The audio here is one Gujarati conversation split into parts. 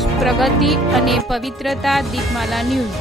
પ્રગતિ અને પવિત્રતા દીપમાલા ન્યૂઝ.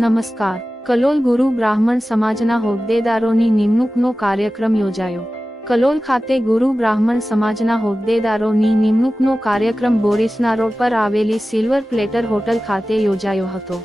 નમસ્કાર. કલોલ ગુરુ બ્રાહ્મણ સમાજના હોદ્દેદારોની નિમણૂકનો કાર્યક્રમ યોજાયો. કલોલ ખાતે ગુરુ બ્રાહ્મણ સમાજના હોદ્દેદારોની નિમણૂકનો કાર્યક્રમ બોરિસના રોડ પર આવેલી સિલ્વર પ્લેટર હોટલ ખાતે યોજાયો હતો.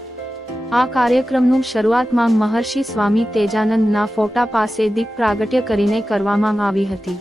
આ કાર્યક્રમનું શરૂઆતમાં મહર્ષિ સ્વામી તેજાનંદના ફોટા પાસે દીપ પ્રાગટ્ય કરીને કરવામાં આવી હતી.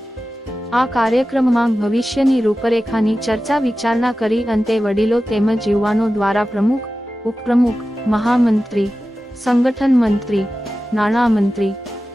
આ કાર્યક્રમમાં ભવિષ્યની રૂપરેખાની ચર્ચા વિચારણા કરી અંતે વડીલો તેમજ યુવાનો દ્વારા પ્રમુખ, ઉપપ્રમુખ, મહામંત્રી, સંગઠન મંત્રી નાણામંત્રી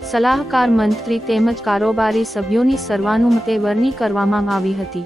સલાહકાર મંત્રી તેમજ કારોબારી સભ્યોની સર્વાનુમતે વરણી કરવામાં આવી હતી.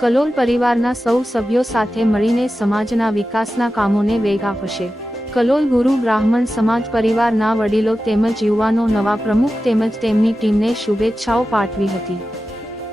કલોલ પરિવારના સૌ સભ્યો સાથે મળીને સમાજના વિકાસના કામોને વેગ આપશે. કલોલ ગુરુ બ્રાહ્મણ સમાજ પરિવારના વડીલો તેમજ યુવાનો નવા પ્રમુખ તેમજ તેમની ટીમને શુભેચ્છાઓ પાઠવી હતી.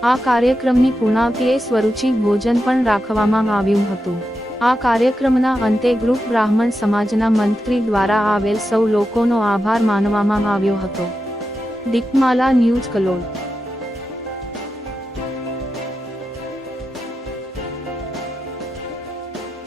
આ કાર્યક્રમની પૂર્ણાવતિએ સ્વરૂચિક ભોજન પણ રાખવામાં આવ્યું હતું. આ કાર્યક્રમના અંતે ગ્રુપ બ્રાહ્મણ સમાજના મંત્રી દ્વારા આવેલ સૌ લોકોનો આભાર માનવામાં આવ્યો હતો. દીપમાલા ન્યૂઝ કલોલ